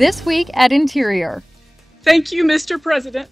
This Week at Interior. Thank you, Mr. President,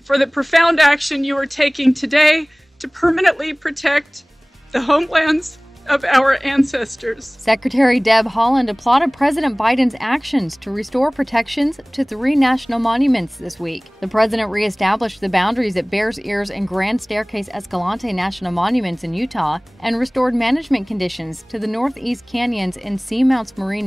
for the profound action you are taking today to permanently protect the homelands of our ancestors. Secretary Deb Haaland applauded President Biden's actions to restore protections to three national monuments this week. The president reestablished the boundaries at Bears Ears and Grand Staircase Escalante National Monuments in Utah and restored management conditions to the Northeast Canyons and Seamounts Marine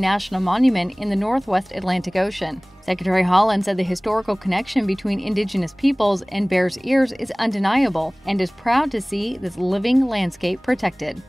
National Monument in the Northwest Atlantic Ocean. Secretary Haaland said the historical connection between Indigenous peoples and Bears Ears is undeniable and is proud to see this living landscape protected.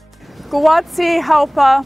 Guwatsi Haupa,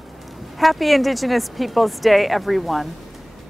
Happy Indigenous Peoples Day, everyone.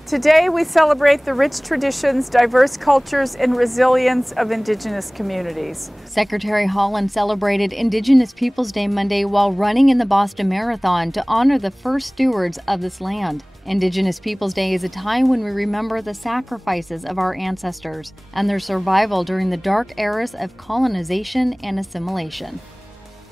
Today we celebrate the rich traditions, diverse cultures, and resilience of Indigenous communities. Secretary Haaland celebrated Indigenous Peoples Day Monday while running in the Boston Marathon to honor the first stewards of this land. Indigenous Peoples Day is a time when we remember the sacrifices of our ancestors and their survival during the dark eras of colonization and assimilation.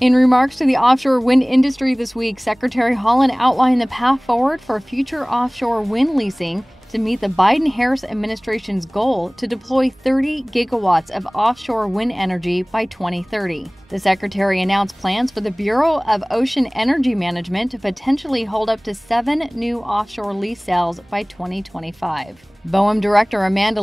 In remarks to the offshore wind industry this week, Secretary Haaland outlined the path forward for future offshore wind leasing to meet the Biden Harris administration's goal to deploy 30 gigawatts of offshore wind energy by 2030. The secretary announced plans for the Bureau of Ocean Energy Management to potentially hold up to seven new offshore lease sales by 2025. BOEM Director Amanda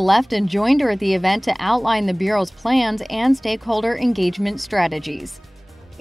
Lefton joined her at the event to outline the Bureau's plans and stakeholder engagement strategies.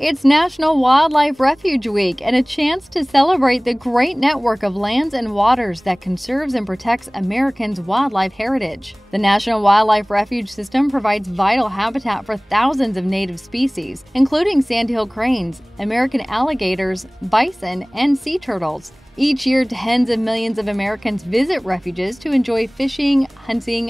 It's National Wildlife Refuge Week and a chance to celebrate the great network of lands and waters that conserves and protects Americans' wildlife heritage. The National Wildlife Refuge System provides vital habitat for thousands of native species, including sandhill cranes, American alligators, bison, and sea turtles. Each year, tens of millions of Americans visit refuges to enjoy fishing, hunting,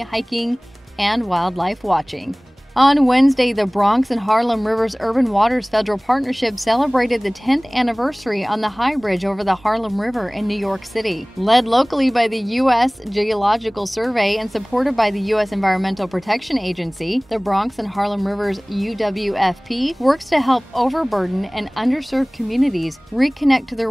hiking, and wildlife watching. On Wednesday, the Bronx and Harlem Rivers Urban Waters Federal Partnership celebrated the 10th anniversary on the High Bridge over the Harlem River in New York City. Led locally by the U.S. Geological Survey and supported by the U.S. Environmental Protection Agency, the Bronx and Harlem Rivers UWFP works to help overburdened and underserved communities reconnect to their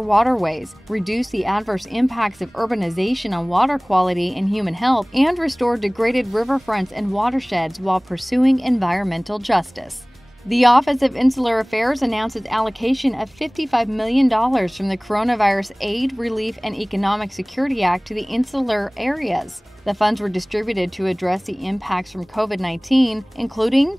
waterways, reduce the adverse impacts of urbanization on water quality and human health, and restore degraded riverfronts and watersheds while pursuing environmental justice. The Office of Insular Affairs announced its allocation of $55 million from the Coronavirus Aid, Relief, and Economic Security Act to the insular areas. The funds were distributed to address the impacts from COVID 19, including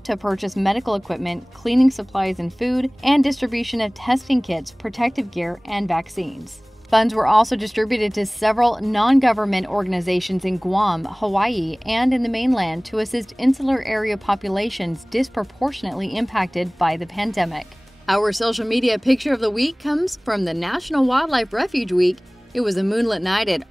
to purchase medical equipment, cleaning supplies and food, and distribution of testing kits, protective gear, and vaccines. Funds were also distributed to several non government organizations in Guam, Hawaii, and in the mainland to assist insular area populations disproportionately impacted by the pandemic. Our social media picture of the week comes from the National Wildlife Refuge Week it was a moonlit night at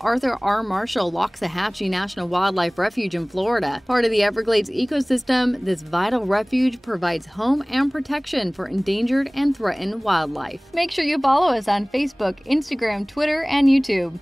Arthur R. Marshall Loxahatchee National Wildlife Refuge in Florida. Part of the Everglades ecosystem, this vital refuge provides home and protection for endangered and threatened wildlife. Make sure you follow us on Facebook, Instagram, Twitter, and YouTube.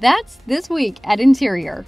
That's This Week at Interior.